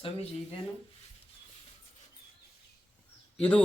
ಸ್ವಾಮೀಜಿ, ಇದೇನು? ಇದು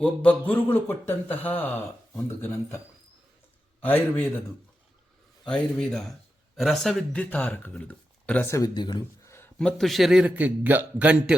ಒಬ್ಬ ಗುರುಗಳು ಕೊಟ್ಟಂತಹ ಒಂದು ಗ್ರಂಥ. ಆಯುರ್ವೇದದು ಆಯುರ್ವೇದ ರಸವಿದ್ಯೆ ತಾರಕಗಳದು ರಸವಿದ್ಯೆಗಳು ಮತ್ತು ಶರೀರಕ್ಕೆ ಗ, ಗಂಟೆ,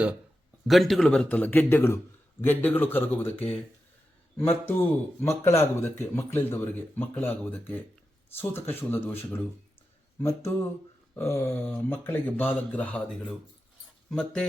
ಗಂಟೆಗಳು ಬರುತ್ತಲ್ಲ, ಗೆಡ್ಡೆಗಳು. ಗೆಡ್ಡೆಗಳು ಕರಗುವುದಕ್ಕೆ ಮತ್ತು ಮಕ್ಕಳಾಗುವುದಕ್ಕೆ, ಮಕ್ಕಳಿಲ್ಲದವರಿಗೆ ಮಕ್ಕಳಾಗುವುದಕ್ಕೆ ಸೂತಕ ಶೂಲ ದೋಷಗಳು ಮತ್ತು ಮಕ್ಕಳಿಗೆ ಬಾಲಗ್ರಹಾದಿಗಳು. ಮತ್ತು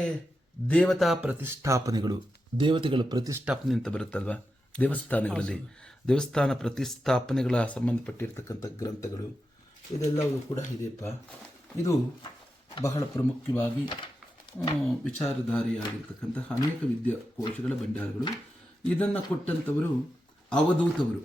ದೇವತಾ ಪ್ರತಿಷ್ಠಾಪನೆಗಳು, ದೇವತೆಗಳ ಪ್ರತಿಷ್ಠಾಪನೆ ಅಂತ ಬರುತ್ತಲ್ವಾ? ದೇವಸ್ಥಾನಗಳಲ್ಲಿ. ದೇವಸ್ಥಾನ ಪ್ರತಿಷ್ಠಾಪನೆಗಳ ಸಂಬಂಧಪಟ್ಟಿರ್ತಕ್ಕಂಥ ಗ್ರಂಥಗಳು ಇದೆಲ್ಲವೂ ಕೂಡ ಇದೆಯಪ್ಪ. ಇದು ಬಹಳ ಪ್ರಮುಖವಾಗಿ ವಿಚಾರಧಾರಿಯಾಗಿರ್ತಕ್ಕಂತಹ ಅನೇಕ ವಿದ್ಯಾಕೋಶಗಳ ಭಂಡಾರಗಳು. ಇದನ್ನು ಕೊಟ್ಟಂಥವರು ಅವಧೂತವರು.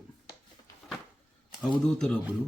ಅವಧೂತರೊಬ್ಬರು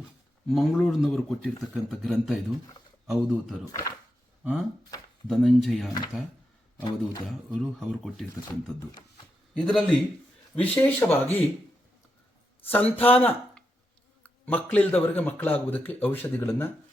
ಮಂಗಳೂರಿನವರು ಕೊಟ್ಟಿರ್ತಕ್ಕಂಥ ಗ್ರಂಥ ಇದು. ಅವಧೂತರು. ಧನಂಜಯ ಅಂತ ಅವಧೂತ ಅವರು ಅವರು ಕೊಟ್ಟಿರ್ತಕ್ಕಂಥದ್ದು. ಇದರಲ್ಲಿ ವಿಶೇಷವಾಗಿ ಸಂತಾನ ಮಕ್ಕಳಿಲ್ದವರಿಗೆ ಮಕ್ಕಳಾಗುವುದಕ್ಕೆ ಔಷಧಿಗಳನ್ನು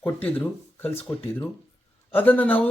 ಕೊಟ್ಟಿದ್ರು, ಕಲಿಸ್ಕೊಟ್ಟಿದ್ರು. ಅದನ್ನು ನಾವು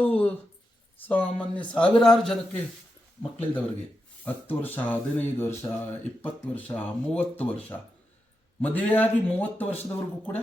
ಸಾಮಾನ್ಯ ಸಾವಿರಾರು ಜನಕ್ಕೆ ಮಕ್ಕಳಿಲ್ದವರಿಗೆ ಹತ್ತು ವರ್ಷ, ಹದಿನೈದು ವರ್ಷ, ಇಪ್ಪತ್ತು ವರ್ಷ, ಮೂವತ್ತು ವರ್ಷ, ಮದುವೆಯಾಗಿ ಮೂವತ್ತು ವರ್ಷದವರೆಗೂ ಕೂಡ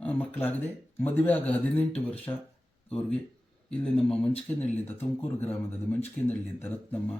ಮಕ್ಕಳಾಗಿದೆ. ಮದುವೆಯಾಗಿ ಹದಿನೆಂಟು ವರ್ಷದವ್ರಿಗೆ ಇಲ್ಲಿ ನಮ್ಮ ಮಂಚಿಕೆನಹಳ್ಳಿ ಅಂತ ತುಮಕೂರು ಗ್ರಾಮದಲ್ಲಿ ಮಂಚಿಕೆನಹಳ್ಳಿ ಅಂತ ರತ್ನಮ್ಮ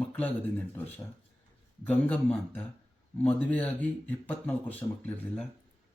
ಮಕ್ಕಳಾಗಿ ಹದಿನೆಂಟು ವರ್ಷ. ಗಂಗಮ್ಮ ಅಂತ ಮದುವೆಯಾಗಿ ಇಪ್ಪತ್ನಾಲ್ಕು ವರ್ಷ ಮಕ್ಕಳಿರಲಿಲ್ಲ.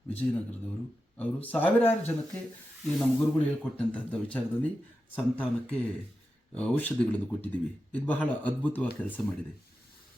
ವಿಜಯನಗರದವರು, ಅವರು ಸಾವಿರಾರು ಜನಕ್ಕೆ ಈ ನಮ್ಮ ಗುರುಗಳು ಹೇಳ್ಕೊಟ್ಟಂತಹದ್ದು ವಿಚಾರದಲ್ಲಿ ಸಂತಾನಕ್ಕೆ ಔಷಧಿಗಳನ್ನು ಕೊಟ್ಟಿದ್ದೀವಿ. ಇದು ಬಹಳ ಅದ್ಭುತವಾಗಿ ಕೆಲಸ ಮಾಡಿದೆ.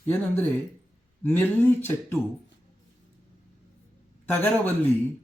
ಏನಂದರೆ, ನೆಲ್ಲಿ ಚಟ್ಟು, ತಗರವಲ್ಲಿ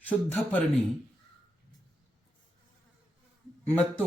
ಶುದ್ಧಪರ್ಣಿ ಮತ್ತು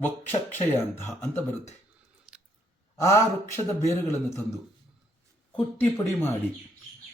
ವಕ್ಷಕ್ಷಯ ಅಂತಹ ಅಂತ ಬರುತ್ತೆ. ಆ ವೃಕ್ಷದ ಬೇರುಗಳನ್ನು ತಂದು ಕುಟ್ಟಿ ಪುಡಿ ಮಾಡಿ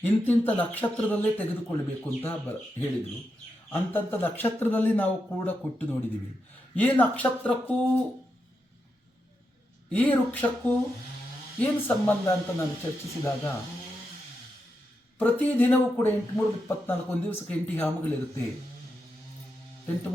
ಇಂತಿಂಥ ನಕ್ಷತ್ರದಲ್ಲೇ ತೆಗೆದುಕೊಳ್ಳಬೇಕು ಅಂತ ಬ ಹೇಳಿದರು. ಅಂತಂಥ ನಕ್ಷತ್ರದಲ್ಲಿ ನಾವು ಕೂಡ ಕೊಟ್ಟು ನೋಡಿದ್ದೀವಿ ಈ ನಕ್ಷತ್ರಕ್ಕೂ ಈ ವೃಕ್ಷಕ್ಕೂ ಏನು ಸಂಬಂಧ ಅಂತ ನಾನು ಚರ್ಚಿಸಿದಾಗ ಪ್ರತಿದಿನವೂ ಕೂಡ ಎಂಟು ಮೂರು ಇಪ್ಪತ್ನಾಲ್ಕು ಒಂದು ದಿವಸಕ್ಕೆ ಎಂಟು ಹ್ಯಾಮಗಳಿರುತ್ತೆ.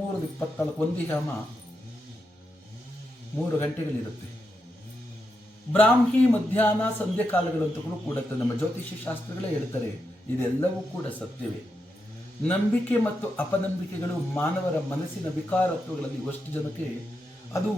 ಮೂರು ಇಪ್ಪತ್ನಾಲ್ಕು ಒಂದು ಹ್ಯಾಮ ಮೂರು ಗಂಟೆಗಳಿರುತ್ತೆ. ಬ್ರಾಹ್ಮಿ, ಮಧ್ಯಾಹ್ನ ಸಂಧ್ಯಾ ಕಾಲಗಳಂತೂ ಕೂಡ ನಮ್ಮ ಜ್ಯೋತಿಷ್ಯ ಶಾಸ್ತ್ರಗಳೇ ಹೇಳ್ತಾರೆ, ಇದೆಲ್ಲವೂ ಕೂಡ ಸತ್ಯವೇ. ನಂಬಿಕೆ ಮತ್ತು ಅಪನಂಬಿಕೆಗಳು ಮಾನವರ ಮನಸ್ಸಿನ ವಿಕಾರತ್ವಗಳಲ್ಲಿ ಅಷ್ಟು ಜನಕ್ಕೆ ಅದು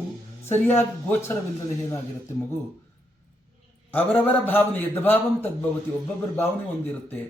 ಸರಿಯಾಗಿ ಗೋಚರವಿಲ್ಲದೆ ಏನಾಗಿರುತ್ತೆ ಮಗು? ಅವರವರ ಭಾವನೆ, ಯದ್ಭಾವಂ ತದ್ಭವತಿ, ಒಬ್ಬೊಬ್ಬರ ಭಾವನೆ ಒಂದಿರುತ್ತೆ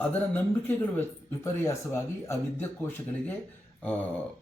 ಅದರ ನಂಬಿಕೆಗಳು ವಿಪರ್ಯಾಸವಾಗಿ ಆ ವಿದ್ಯಾಕೋಶಗಳಿಗೆ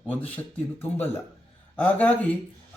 ಒಂದು ಶಕ್ತಿಯನ್ನು ತುಂಬಲ್ಲ. ಹಾಗಾಗಿ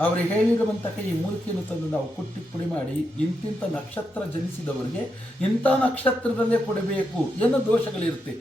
ಅವರು ಹೇಳಿರುವಂತಹ ಈ ಮೂರ್ತಿಯನ್ನು ತಂದು ನಾವು ಕುಟ್ಟಿ ಪುಡಿ ಮಾಡಿ ಇಂತಿಂಥ ನಕ್ಷತ್ರ ಜನಿಸಿದವರಿಗೆ ಇಂಥ ನಕ್ಷತ್ರದಲ್ಲೇ ಕೊಡಬೇಕು ಎನ್ನೋ ದೋಷಗಳಿರುತ್ತೆ.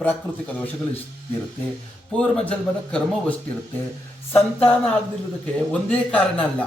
ಪ್ರಾಕೃತಿಕ ದೋಷಗಳು ಇರುತ್ತೆ. ಪೂರ್ವ ಜನ್ಮದ ಕರ್ಮವಷ್ಟಿರುತ್ತೆ. ಸಂತಾನ ಆಗದಿರುವುದಕ್ಕೆ ಒಂದೇ ಕಾರಣ ಅಲ್ಲ.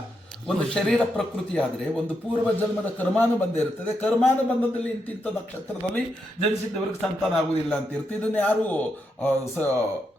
ಒಂದು ಶರೀರ ಪ್ರಕೃತಿ ಆದರೆ ಒಂದು ಪೂರ್ವ ಜನ್ಮದ ಕರ್ಮಾನುಬಂಧ ಇರುತ್ತದೆ. ಕರ್ಮಾನುಬಂಧದಲ್ಲಿ ಇಂತಿಂಥ ನಕ್ಷತ್ರದಲ್ಲಿ ಜನಿಸಿದ್ದವರಿಗೆ ಸಂತಾನ ಆಗುವುದಿಲ್ಲ ಅಂತ ಇರುತ್ತೆ. ಇದನ್ನು ಯಾರು ಸ-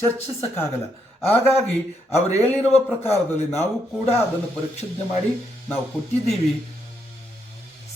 ಚರ್ಚಿಸಕ್ಕಾಗಲ್ಲ. ಹಾಗಾಗಿ ಅವರು ಹೇಳಿರುವ ಪ್ರಕಾರದಲ್ಲಿ ನಾವು ಕೂಡ ಅದನ್ನು ಪರಿಶುದ್ಧ ಮಾಡಿ ನಾವು ಕೊಟ್ಟಿದ್ದೀವಿ.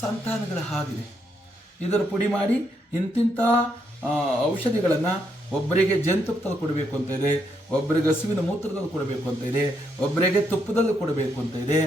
ಸಂತಾನಗಳ ಹಾಗಿದೆ. ಇದರ ಪುಡಿ ಮಾಡಿ ಇಂತಿಂಥ ಔಷಧಿಗಳನ್ನು ಒಬ್ಬರಿಗೆ ಜೇನುತುಪ್ಪದಲ್ಲಿ ಕೊಡಬೇಕು ಅಂತ ಇದೆ, ಒಬ್ಬರಿಗೆ ಹಸುವಿನ ಮೂತ್ರದಲ್ಲಿ ಕೊಡಬೇಕು ಅಂತ ಇದೆ, ಒಬ್ಬರಿಗೆ ತುಪ್ಪದಲ್ಲಿ ಕೊಡಬೇಕು ಅಂತ ಇದೆ.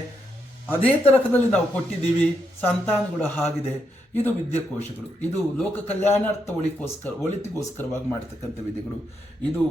ಅದೇ ತರಕದಲ್ಲಿ ನಾವು ಕೊಟ್ಟಿದ್ದೀವಿ, ಸಂತಾನಗಳು ಆಗಿದೆ. ಇದು ವಿದ್ಯಾಕೋಶಗಳು. ಇದು ಲೋಕ ಕಲ್ಯಾಣಾರ್ಥ ಒಳಿಕೋಸ್ಕರ, ಒಳಿತಿಗೋಸ್ಕರವಾಗಿ ಮಾಡ್ತಕ್ಕಂಥ ವಿದ್ಯೆಗಳು. ಇದು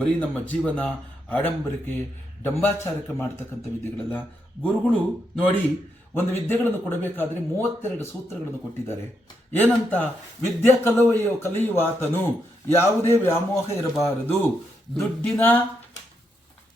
ಬರೀ ನಮ್ಮ ಜೀವನ ಆಡಂಬರಿಕೆ ಡಂಬಾಚಾರಕ್ಕೆ ಮಾಡ್ತಕ್ಕಂಥ ವಿದ್ಯೆಗಳಲ್ಲ. ಗುರುಗಳು ನೋಡಿ ಒಂದು ವಿದ್ಯೆಗಳನ್ನು ಕೊಡಬೇಕಾದ್ರೆ ಮೂವತ್ತೆರಡು ಸೂತ್ರಗಳನ್ನು ಕೊಟ್ಟಿದ್ದಾರೆ. ಏನಂತ? ವಿದ್ಯೆ ಕಲುವೆಯೋ ಕಲಿಯುವ ಆತನು ಯಾವುದೇ ವ್ಯಾಮೋಹ ಇರಬಾರದು. ದುಡ್ಡಿನ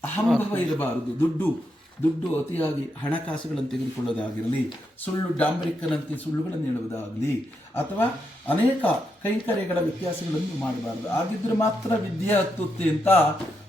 ಅಹಂಭವ ಇರಬಾರದು. ದುಡ್ಡು ದುಡ್ಡು ಅತಿಯಾಗಿ ಹಣಕಾಸುಗಳನ್ನು ತೆಗೆದುಕೊಳ್ಳೋದಾಗಿರಲಿ, ಸುಳ್ಳು ಡಾಂಬರಿಕನಂತೆ ಸುಳ್ಳುಗಳನ್ನು ಹೇಳುವುದಾಗಲಿ, ಅಥವಾ ಅನೇಕ ಕೈಕರ್ಯಗಳ ವ್ಯತ್ಯಾಸಗಳನ್ನು ಮಾಡಬಾರದು. ಆಗಿದ್ರೆ ಮಾತ್ರ ವಿದ್ಯೆ ಹತ್ತುತ್ತೆ ಅಂತ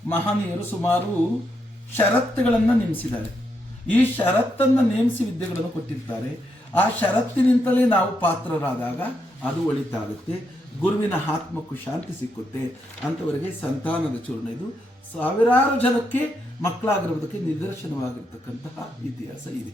ಮಹನೀಯರು ಸುಮಾರು ಷರತ್ತುಗಳನ್ನು ನೇಮಿಸಿದ್ದಾರೆ ಈ ಷರತ್ತನ್ನು ನೇಮಿಸಿ ವಿದ್ಯೆಗಳನ್ನು ಕೊಟ್ಟಿರ್ತಾರೆ. ಆ ಷರತ್ತಿನಿಂದಲೇ ನಾವು ಪಾತ್ರರಾದಾಗ ಅದು ಒಳಿತಾಗುತ್ತೆ. ಗುರುವಿನ ಆತ್ಮಕ್ಕೂ ಶಾಂತಿ ಸಿಕ್ಕುತ್ತೆ. ಅಂತವರಿಗೆ ಸಂತಾನದ ಚೂರ್ಣ ಇದು. ಸಾವಿರಾರು ಜನಕ್ಕೆ ಮಕ್ಕಳಾಗಿರುವುದಕ್ಕೆ ನಿದರ್ಶನವಾಗಿರ್ತಕ್ಕಂತಹ ಇತಿಹಾಸ ಇದೆ.